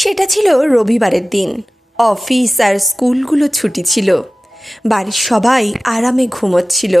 সেটা ছিল রবিবারের দিন। অফিস আর স্কুলগুলো ছুটি ছিল। বাড়ির সবাই আরামে ঘুমোচ্ছিল।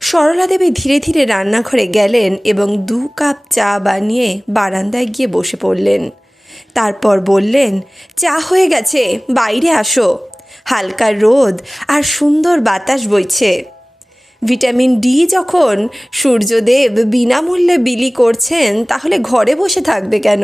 সরলা দেবী ধীরে ধীরে রান্নাঘরে গেলেন এবং দু কাপ চা বানিয়ে বারান্দায় গিয়ে বসে পড়লেন। তারপর বললেন, চা হয়ে গেছে, বাইরে আসো। হালকা রোদ আর সুন্দর বাতাস বইছে। ভিটামিন ডি যখন সূর্যদেব বিনামূল্যে বিলি করছেন, তাহলে ঘরে বসে থাকবে কেন?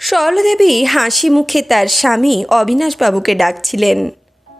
সরলাদেবী হাসি মুখে তার স্বামী অবিনাশবাবুকে ডাকছিলেন।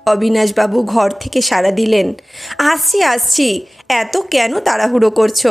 অবিনাশবাবু ঘর থেকে সাড়া দিলেন, আসছি আসছি, এত কেন তাড়াহুড়ো করছ?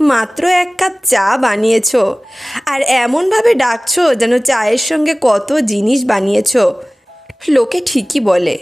মাত্র এক কাপ চা বানিয়েছো, আর এমনভাবে ডাকছো যেন চায়ের সঙ্গে কত জিনিস বানিয়েছো? লোকে ঠিকই বলে,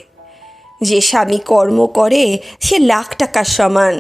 যে স্বামী কর্ম করে, সে লাখ টাকার সমান,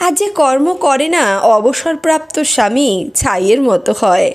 আর যে কর্ম করে না, অবসরপ্রাপ্ত স্বামী ছাইয়ের মতো হয়।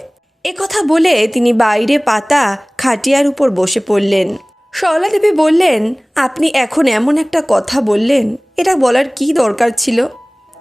কথা বলে তিনি বাইরে পাতা খাটিয়ার উপর বসে পড়লেন। সরলা দেবী বললেন, আপনি এখন এমন একটা কথা বললেন, এটা বলার কি দরকার ছিল?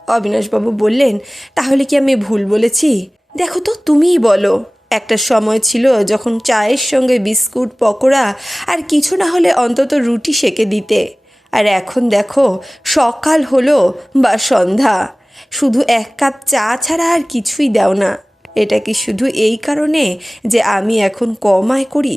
অবিনাশবাবু বললেন, তাহলে কি আমি ভুল বলেছি? দেখো তো, তুমিই বলো। একটা সময় ছিল যখন চায়ের সঙ্গে বিস্কুট, পকোড়া আর কিছু না হলে অন্তত রুটি সেকে দিতে। আর এখন দেখো, সকাল হলো বা সন্ধ্যা। শুধু এক কাপ চা ছাড়া আর কিছুই দাও না। এটা কি শুধু এই কারণে যে আমি এখন কম আয় করি?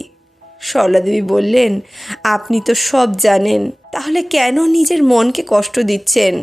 সরলাদেবী বললেন, আপনি তো সব জানেন, তাহলে কেন নিজের মনকে কষ্ট দিচ্ছেন?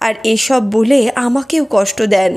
আর এসব বলে আমাকেও কষ্ট দেন।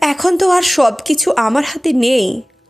এখন তো আর সব কিছু আমার হাতে নেই।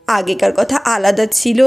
আগেকার কথা আলাদা ছিল,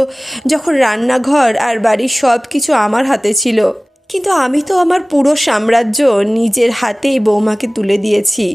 যখন রান্নাঘর আর বাড়ির সব কিছু আমার হাতে ছিল। কিন্তু আমি তো আমার পুরো সাম্রাজ্য নিজের হাতেই বৌমাকে তুলে দিয়েছি।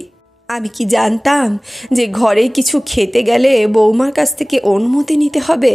আমি কি জানতাম যে ঘরে কিছু খেতে গেলে বৌমার কাছ থেকে অনুমতি নিতে হবে?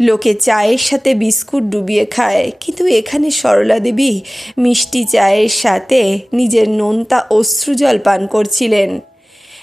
লোকে চায়ের সাথে বিস্কুট ডুবিয়ে খায়, কিন্তু এখানে সরলা দেবী মিষ্টি চায়ের সাথে নিজের নোনতা অশ্রুজল পান করছিলেন।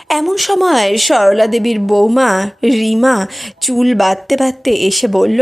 এমন সময় সরলা দেবীর বৌমা রিমা চুল বাঁধতে বাঁধতে এসে বলল,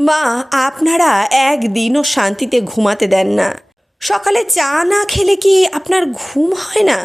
মা, আপনারা একদিনও শান্তিতে ঘুমাতে দেন না। সকালে চা না খেলে কি আপনার ঘুম হয় না?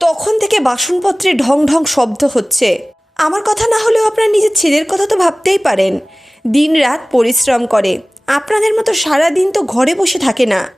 তখন থেকে বাসনপত্রে ঢং ঢং শব্দ হচ্ছে। আমার কথা না হলেও আপনার নিজের ছেলের কথা তো ভাবতেই পারেন। দিন রাত পরিশ্রম করে। আপনাদের মতো সারা দিন তো ঘরে বসে থাকে না।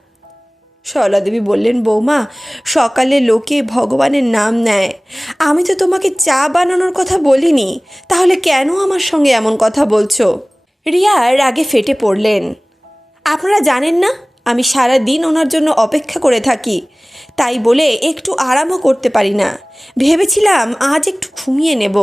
সরলাদেবী বললেন, বৌমা, সকালে লোকে ভগবানের নাম নেয়। আমি তো তোমাকে চা বানানোর কথা বলিনি। তাহলে কেন আমার সঙ্গে এমন কথা বলছো? রিয়া রাগে ফেটে পড়লেন। আপনারা জানেন না, আমি সারা দিন ওনার জন্য অপেক্ষা করে থাকি। তাই বলে একটু আরামও করতে পারি না। ভেবেছিলাম আজ একটু ঘুমিয়ে নেব,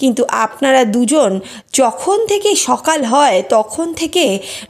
কিন্তু আপনারা দুজন যখন থেকে সকাল হয় তখন থেকে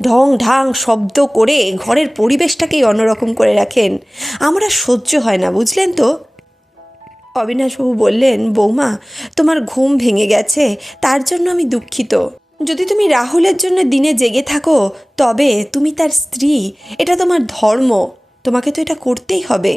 ঢং ঢাং শব্দ করে ঘরের পরিবেশটাকেই অন্যরকম করে রাখেন। আমরা সহ্য হয় না, বুঝলেন তো? অবিনাশবাবু বললেন, বৌমা, তোমার ঘুম ভেঙে গেছে, তার জন্য আমি দুঃখিত। যদি তুমি রাহুলের জন্য দিনে জেগে থাকো, তবে তুমি তার স্ত্রী, এটা তোমার ধর্ম। তোমাকে তো এটা করতেই হবে।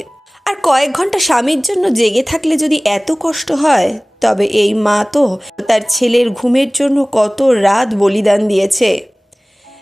আর কয়েক ঘণ্টা স্বামীর জন্য জেগে থাকলে যদি এত কষ্ট হয়, তবে এই মা তো তার ছেলের ঘুমের জন্য কত রাত বলিদান দিয়েছে।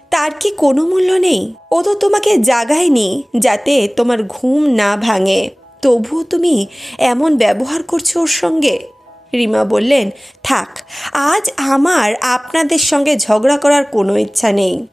তার কি কোনো মূল্য নেই? ও তো তোমাকে জাগায়নি যাতে তোমার ঘুম না ভাঙে। তবুও তুমি এমন ব্যবহার করছ ওর সঙ্গে? রিমা বললেন, থাক, আজ আমার আপনাদের সঙ্গে ঝগড়া করার কোনো ইচ্ছা নেই।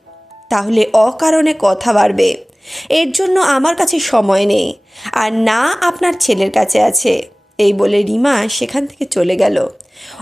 তাহলে অকারণে কথা বাড়বে। এর জন্য আমার কাছে সময় নেই। আর না আপনার ছেলের কাছে আছে। এই বলে রিমা সেখান থেকে চলে গেল।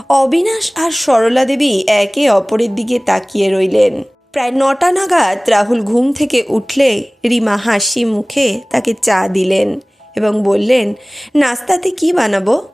অবিনাশ আর সরলা দেবী একে অপরের দিকে তাকিয়ে রইলেন। প্রায় নটা নাগাদ রাহুল ঘুম থেকে উঠলে রিমা হাসি মুখে তাকে চা দিলেন এবং বললেন, নাস্তাতে কি বানাবো?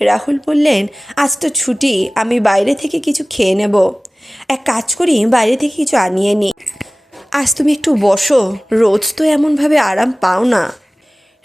রাহুল বললেন, আজ তো ছুটি, আমি বাইরে থেকে কিছু খেয়ে নেব। এক কাজ করি, বাইরে থেকে কিছু আনিয়ে নিই। আজ তুমি একটু বসো, রোজ তো এমনভাবে আরাম পাও না।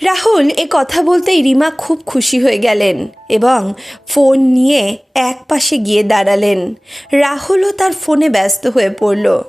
রাহুল, এ কথা বলতেই রিমা খুব খুশি হয়ে গেলেন এবং ফোন নিয়ে এক পাশে গিয়ে দাঁড়ালেন। রাহুলও তার ফোনে ব্যস্ত হয়ে পড়ল।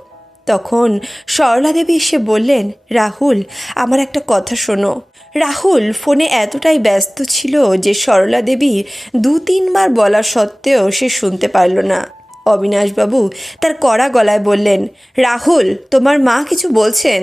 তখন সরলা দেবী এসে বললেন, রাহুল, আমার একটা কথা শোনো। রাহুল, ফোনে এতটাই ব্যস্ত ছিল যে সরলা দেবী দু তিনবার বলা সত্ত্বেও সে শুনতে পারল না। অবিনাশবাবু তার কড়া গলায় বললেন, রাহুল, তোমার মা কিছু বলছেন?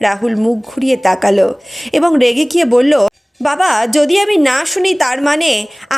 রাহুল মুখ ঘুরিয়ে তাকালো এবং রেগে গিয়ে বলল, বাবা, যদি আমি না শুনি তার মানে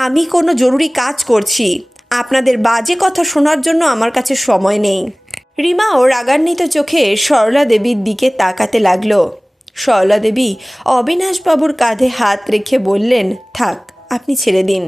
আমি কোনো জরুরি কাজ করছি। আপনাদের বাজে কথা শোনার জন্য আমার কাছে সময় নেই রিমাও রাগান্বিত চোখে সরলা দেবীর দিকে তাকাতে লাগল। সরলা দেবী অবিনাশবাবুর কাঁধে হাত রেখে বললেন, থাক, আপনি ছেড়ে দিন।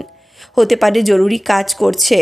হতে পারে জরুরি কাজ করছে।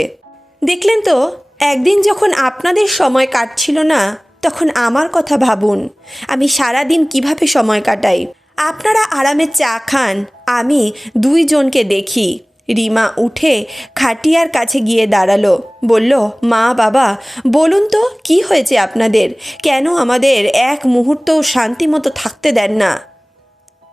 দেখলেন তো, একদিন যখন আপনাদের সময় কাটছিল না, তখন আমার কথা ভাবুন। আমি সারা দিন কীভাবে সময় কাটাই? আপনারা আরামে চা খান, আমি দুইজনকে দেখি। রিমা উঠে খাটিয়ার কাছে গিয়ে দাঁড়াল, বলল, মা, বাবা, বলুন তো, কি হয়েছে আপনাদের? কেন আমাদের এক মুহূর্তও শান্তি মতো থাকতে দেন না?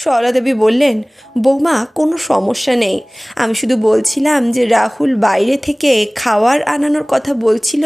সরলাদেবী বললেন, বৌমা, কোনো সমস্যা নেই। আমি শুধু বলছিলাম যে রাহুল বাইরে থেকে খাওয়ার আনানোর কথা বলছিল,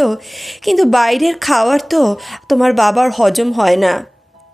কিন্তু বাইরের খাওয়ার তো তোমার বাবার হজম হয় না।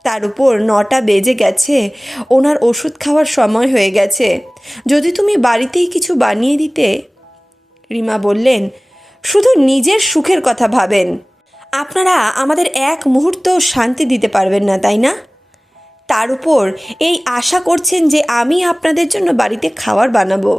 তার উপর নটা বেজে গেছে, ওনার ওষুধ খাওয়ার সময় হয়ে গেছে। যদি তুমি বাড়িতেই কিছু বানিয়ে দিতে? রিমা বললেন, শুধু নিজের সুখের কথা ভাবেন। আপনারা আমাদের এক মুহূর্ত শান্তি দিতে পারবেন না, তাই না? তার উপর এই আশা করছেন যে আমি আপনাদের জন্য বাড়িতে খাবার বানাবো।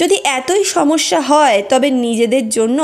যদি এতই সমস্যা হয়, তবে নিজেদের জন্য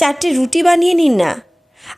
চারটে রুটি বানিয়ে নিন না।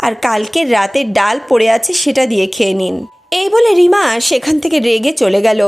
আর কালকের রাতের ডাল পড়ে আছে সেটা দিয়ে খেয়ে নিন। এই বলে রিমা সেখান থেকে রেগে চলে গেল।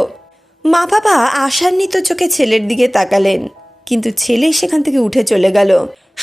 মা বাবা আশান্বিত চোখে ছেলের দিকে তাকালেন, কিন্তু ছেলে সেখান থেকে উঠে চলে গেল।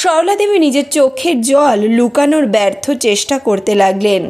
সরলা দেবী নিজের চোখের জল লুকানোর ব্যর্থ চেষ্টা করতে লাগলেন।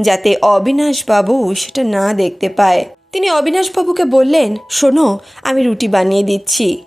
যাতে অবিনাশবাবু সেটা না দেখতে পায়। তিনি অবিনাশবাবুকে বললেন, শোনো, আমি রুটি বানিয়ে দিচ্ছি।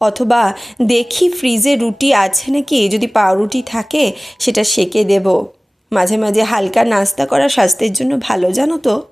অথবা দেখি ফ্রিজে রুটি আছে নাকি, যদি পাউরুটি থাকে, সেটা সেকে দেব। মাঝে মাঝে হালকা নাস্তা করা স্বাস্থ্যের জন্য ভালো, জানো তো?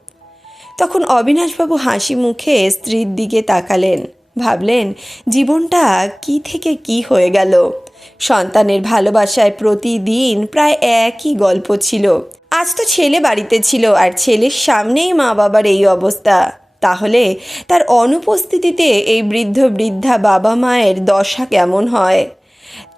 তখন অবিনাশবাবু হাসি মুখে স্ত্রীর দিকে তাকালেন। ভাবলেন, জীবনটা কি থেকে কি হয়ে গেল? সন্তানের ভালোবাসায় প্রতিদিন প্রায় একই গল্প ছিল। আজ তো ছেলে বাড়িতে ছিল আর ছেলের সামনেই মা বাবার এই অবস্থা। তাহলে তার অনুপস্থিতিতে এই বৃদ্ধ বৃদ্ধা বাবা মায়ের দশা কেমন হয়?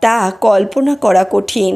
তা কল্পনা করা কঠিন।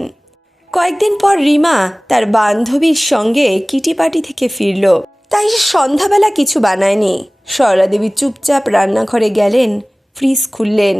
কয়েকদিন পর রিমা তার বান্ধবীর সঙ্গে কিটিপাটি থেকে ফিরল। তাই সন্ধ্যাবেলা কিছু বানায়নি। সরলাদেবী চুপচাপ রান্নাঘরে গেলেন, ফ্রিজ খুললেন।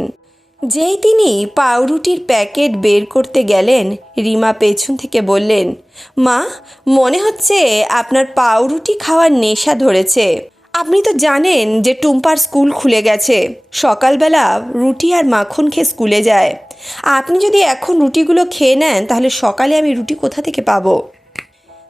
যেই তিনি পাউরুটির প্যাকেট বের করতে গেলেন, রিমা পেছন থেকে বললেন, মা, মনে হচ্ছে আপনার পাউরুটি খাওয়ার নেশা ধরেছে। আপনি তো জানেন যে টুম্পার স্কুল খুলে গেছে। সকালবেলা রুটি আর মাখন খেয়ে স্কুলে যায়। আপনি যদি এখন রুটিগুলো খেয়ে নেন, তাহলে সকালে আমি রুটি কোথা থেকে পাবো?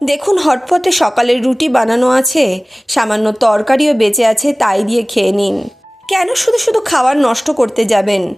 দেখুন, হটপটে সকালের রুটি বানানো আছে, সামান্য তরকারিও বেঁচে আছে, তাই দিয়ে খেয়ে নিন। কেন শুধু শুধু খাবার নষ্ট করতে যাবেন?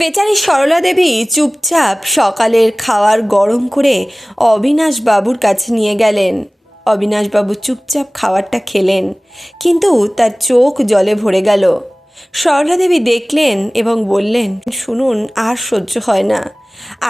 বেচারি সরলা দেবী চুপচাপ সকালের খাওয়ার গরম করে অবিনাশ বাবুর কাছে নিয়ে গেলেন। অবিনাশবাবু চুপচাপ খাবারটা খেলেন, কিন্তু তার চোখ জলে ভরে গেল। সরলা দেবী দেখলেন এবং বললেন, শুনুন, আর সহ্য হয় না।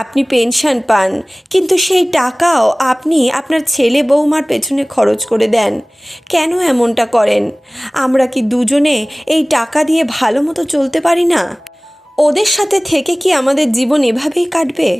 আপনি পেনশন পান, কিন্তু সেই টাকাও আপনি আপনার ছেলে বৌমার পেছনে খরচ করে দেন। কেন এমনটা করেন? আমরা কি দুজনে এই টাকা দিয়ে ভালো মতো চলতে পারি না? ওদের সাথে থেকে কি আমাদের জীবন এভাবেই কাটবে?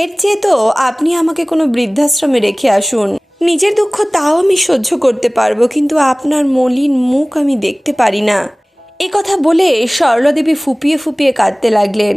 এর চেয়ে তো আপনি আমাকে কোনো বৃদ্ধাশ্রমে রেখে আসুন। নিজের দুঃখ তাও আমি সহ্য করতে পারব, কিন্তু আপনার মলিন মুখ আমি দেখতে পারি না। এ কথা বলে সরলাদেবী ফুপিয়ে ফুপিয়ে কাঁদতে লাগলেন।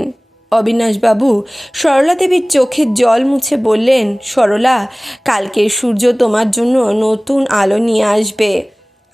অবিনাশবাবু সরলা দেবীর চোখের জল মুছে বললেন, সরলা, কালকে সূর্য তোমার জন্য নতুন আলো নিয়ে আসবে।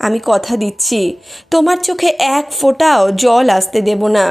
আমি কথা দিচ্ছি। তোমার চোখে এক ফোঁটাও জল আসতে দেব না।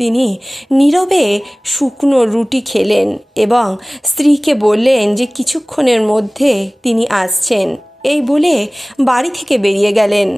তিনি নীরবে শুকনো রুটি খেলেন এবং স্ত্রীকে বললেন যে কিছুক্ষণের মধ্যে তিনি আসছেন। এই বলে বাড়ি থেকে বেরিয়ে গেলেন।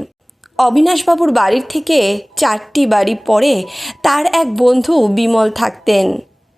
অবিনাশবাবুর বাড়ির থেকে চারটি বাড়ি পরে তার এক বন্ধু বিমল থাকতেন।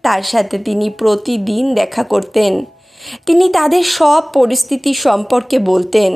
তার সাথে তিনি প্রতিদিন দেখা করতেন। তিনি তাদের সব পরিস্থিতি সম্পর্কে বলতেন।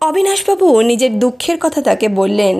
অবিনাশবাবু নিজের দুঃখের কথা তাকে বললেন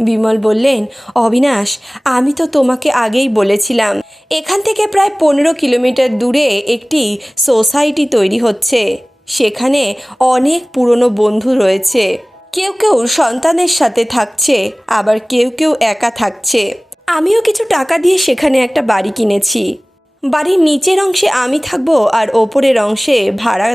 বিমল বললেন, অবিনাশ, আমি তো তোমাকে আগেই বলেছিলাম। এখান থেকে প্রায় পনেরো কিলোমিটার দূরে একটি সোসাইটি তৈরি হচ্ছে। সেখানে অনেক পুরনো বন্ধু রয়েছে। কেউ কেউ সন্তানের সাথে থাকছে, আবার কেউ কেউ একা থাকছে। আমিও কিছু টাকা দিয়ে সেখানে একটা বাড়ি কিনেছি। বাড়ির নিচের অংশে আমি থাকব আর ওপরের অংশে ভাড়া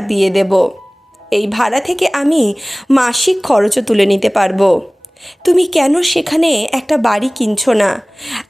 দিয়ে দেব। এই ভাড়া থেকে আমি মাসিক খরচও তুলে নিতে পারব। তুমি কেন সেখানে একটা বাড়ি কিনছো না?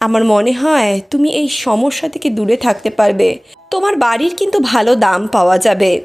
আমার মনে হয় তুমি এই সমস্যা থেকে দূরে থাকতে পারবে। তোমার বাড়ির কিন্তু ভালো দাম পাওয়া যাবে।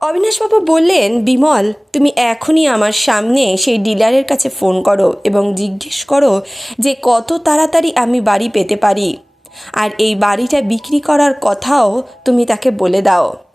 অবিনাশবাবু বললেন, বিমল, তুমি এখনই আমার সামনে সেই ডিলারের কাছে ফোন করো এবং জিজ্ঞেস করো যে কত তাড়াতাড়ি আমি বাড়ি পেতে পারি। আর এই বাড়িটা বিক্রি করার কথাও তুমি তাকে বলে দাও।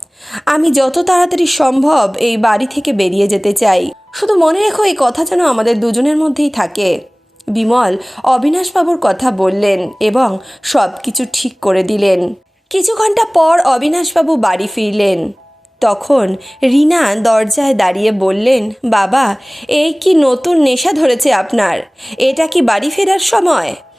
আমি যত তাড়াতাড়ি সম্ভব এই বাড়ি থেকে বেরিয়ে যেতে চাই। শুধু মনে রেখো এই কথা যেন আমাদের দুজনের মধ্যেই থাকে। বিমল, অবিনাশবাবুর কথা বললেন এবং সব কিছু ঠিক করে দিলেন। কিছু ঘণ্টা পর অবিনাশবাবু বাড়ি ফিরলেন। তখন রিনা দরজায় দাঁড়িয়ে বললেন, বাবা, এই কি নতুন নেশা ধরেছে আপনার? এটা কি বাড়ি ফেরার সময়?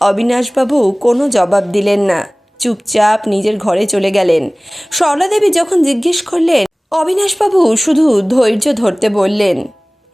অবিনাশবাবু কোনো জবাব দিলেন না। চুপচাপ নিজের ঘরে চলে গেলেন। সরলা দেবী যখন জিজ্ঞেস করলেন, অবিনাশবাবু, শুধু ধৈর্য ধরতে বললেন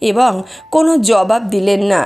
এবং কোনো জবাব দিলেন না?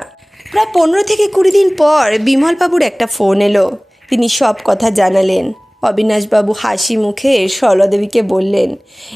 প্রায় পনেরো থেকে কুড়ি দিন পর বিমলবাবুর একটা ফোন এলো। তিনি সব কথা জানালেন। অবিনাশবাবু হাসি মুখে সরলাদেবীকে বললেন,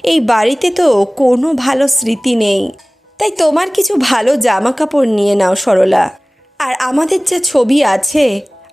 এই বাড়িতে তো কোনো ভালো স্মৃতি নেই। তাই তোমার কিছু ভালো জামা কাপড় নিয়ে নাও সরলা। আর আমাদের যা ছবি আছে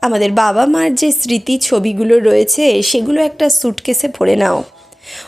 আমাদের বাবা মার যে স্মৃতি ছবিগুলো রয়েছে, সেগুলো একটা সুটকেসে ভরে নাও।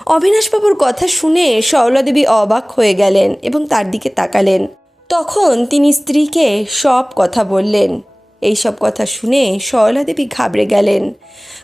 অবিনাশবাবুর কথা শুনে সরলাদেবী অবাক হয়ে গেলেন এবং তার দিকে তাকালেন। তখন তিনি স্ত্রীকে সব কথা বললেন। এই সব কথা শুনে দেবী ঘাবড়ে গেলেন।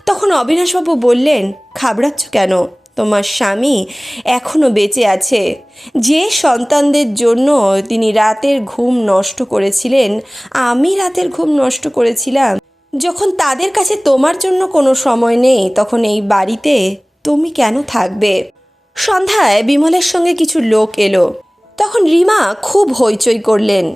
তখন অবিনাশবাবু বললেন, ঘাবড়াচ্ছ কেন? তোমার স্বামী এখনও বেঁচে আছে। যে সন্তানদের জন্য তিনি রাতের ঘুম নষ্ট করেছিলেন, আমি রাতের ঘুম নষ্ট করেছিলাম যখন তাদের কাছে তোমার জন্য কোনো সময় নেই, তখন এই বাড়িতে তুমি কেন থাকবে? সন্ধ্যায় বিমলের সঙ্গে কিছু লোক এলো। তখন রিমা খুব হইচই করলেন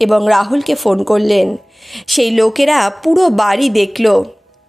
এবং রাহুলকে ফোন করলেন। সেই লোকেরা পুরো বাড়ি দেখল।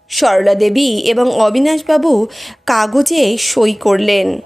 সরলা দেবী এবং অবিনাশবাবু কাগজে সই করলেন।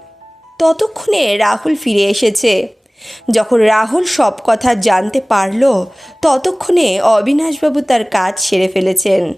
ততক্ষণে রাহুল ফিরে এসেছে। যখন রাহুল সব কথা জানতে পারল, ততক্ষণে অবিনাশবাবু তার কাজ সেরে ফেলেছেন।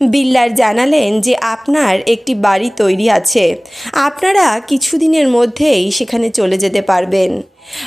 বিল্লার জানালেন যে আপনার একটি বাড়ি তৈরি আছে। আপনারা কিছুদিনের মধ্যেই সেখানে চলে যেতে পারবেন।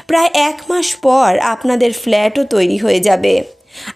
প্রায় এক মাস পর আপনাদের ফ্ল্যাটও তৈরি হয়ে যাবে।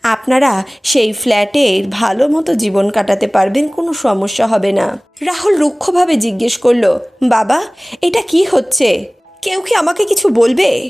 আপনারা সেই ফ্ল্যাটে ভালো মতো জীবন কাটাতে পারবেন, কোনো সমস্যা হবে না। রাহুল রুক্ষভাবে জিজ্ঞেস করল, বাবা, এটা কি হচ্ছে? কেউ কি আমাকে কিছু বলবে?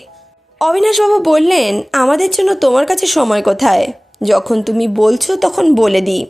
অবিনাশবাবু বললেন, আমাদের জন্য তোমার কাছে সময় কোথায়? যখন তুমি বলছো, তখন বলে দিই।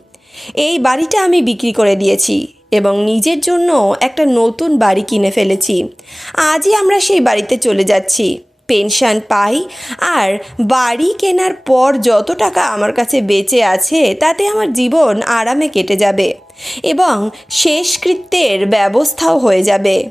এই বাড়িটা আমি বিক্রি করে দিয়েছি এবং নিজের জন্য একটা নতুন বাড়ি কিনে ফেলেছি। আজই আমরা সেই বাড়িতে চলে যাচ্ছি। পেনশন পাই আর বাড়ি কেনার পর যত টাকা আমার কাছে বেঁচে আছে, তাতে আমার জীবন আরামে কেটে যাবে এবং শেষকৃত্যের ব্যবস্থাও হয়ে যাবে।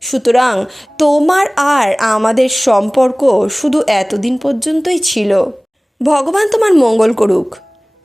সুতরাং তোমার আর আমাদের সম্পর্ক শুধু এতদিন পর্যন্তই ছিল। ভগবান তোমার মঙ্গল করুক।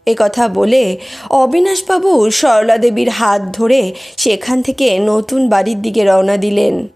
এ কথা বলে অবিনাশবাবু সরলা দেবীর হাত ধরে সেখান থেকে নতুন বাড়ির দিকে রওনা দিলেন।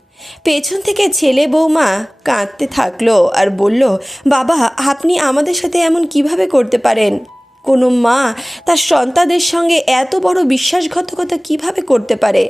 পেছন থেকে ছেলে বৌমা কাঁদতে থাকল আর বলল, বাবা, আপনি আমাদের সাথে এমন কীভাবে করতে পারেন? কোনো মা তার সন্তানদের সঙ্গে এত বড় বিশ্বাসঘাতকতা কীভাবে করতে পারে?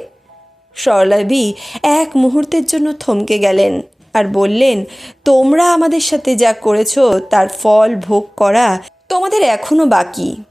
সরলাবি এক মুহূর্তের জন্য থমকে গেলেন আর বললেন, তোমরা আমাদের সাথে যা করেছ তার ফল ভোগ করা তোমাদের এখনও বাকি।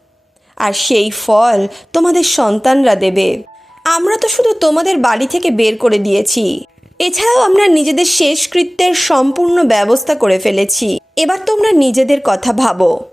আর সেই ফল তোমাদের সন্তানরা দেবে। আমরা তো শুধু তোমাদের বাড়ি থেকে বের করে দিয়েছি। এছাড়াও আমরা নিজেদের শেষকৃত্যের সম্পূর্ণ ব্যবস্থা করে ফেলেছি। এবার তোমরা নিজেদের কথা ভাবো।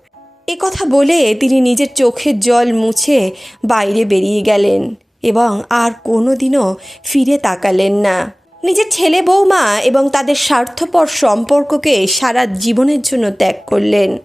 এ কথা বলে তিনি নিজের চোখের জল মুছে বাইরে বেরিয়ে গেলেন এবং আর কোনো দিনও ফিরে তাকালেন না। নিজের ছেলে বৌমা এবং তাদের স্বার্থপর সম্পর্ককে সারা জীবনের জন্য ত্যাগ করলেন।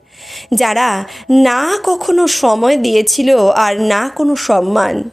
যারা না কখনো সময় দিয়েছিল আর না কোনো সম্মান।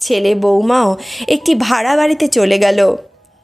ছেলে বৌমাও একটি ভাড়া বাড়িতে চলে গেল।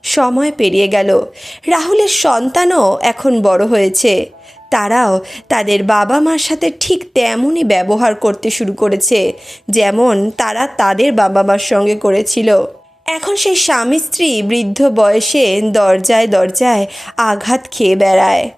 সময় পেরিয়ে গেল। রাহুলের সন্তানও এখন বড় হয়েছে। তারাও তাদের বাবা মার সাথে ঠিক তেমনই ব্যবহার করতে শুরু করেছে, যেমন তারা তাদের বাবা মার সঙ্গে করেছিল। এখন সেই স্বামী স্ত্রী বৃদ্ধ বয়সে দরজায় দরজায় আঘাত খেয়ে বেড়ায়।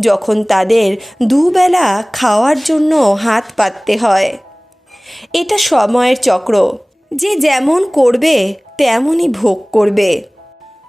যখন তাদের দুবেলা খাওয়ার জন্য হাত পাততে হয়। এটা সময়ের চক্র। যে যেমন করবে, তেমনই ভোগ করবে।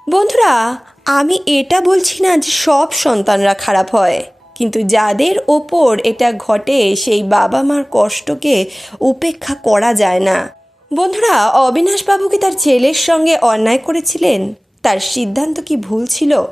বন্ধুরা, আমি এটা বলছি না যে সব সন্তানরা খারাপ হয়, কিন্তু যাদের ওপর এটা ঘটে, সেই বাবা মার কষ্টকে উপেক্ষা করা যায় না। বন্ধুরা অবিনাশবাবু কি তার ছেলের সঙ্গে অন্যায় করেছিলেন? তার সিদ্ধান্ত কি ভুল ছিল?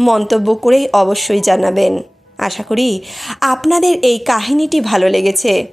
মন্তব্য করে অবশ্যই জানাবেন। আশা করি আপনাদের এই কাহিনীটি ভালো লেগেছে।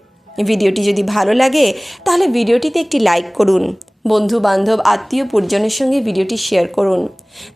ভিডিওটি যদি ভালো লাগে, তাহলে ভিডিওটিতে একটি লাইক করুন। বন্ধু বান্ধব আত্মীয় পরিজনের সঙ্গে ভিডিওটি শেয়ার করুন।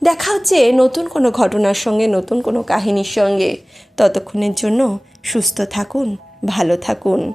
দেখা হচ্ছে নতুন কোনো ঘটনার সঙ্গে, নতুন কোনো কাহিনীর সঙ্গে। ততক্ষণের জন্য সুস্থ থাকুন, ভালো থাকুন।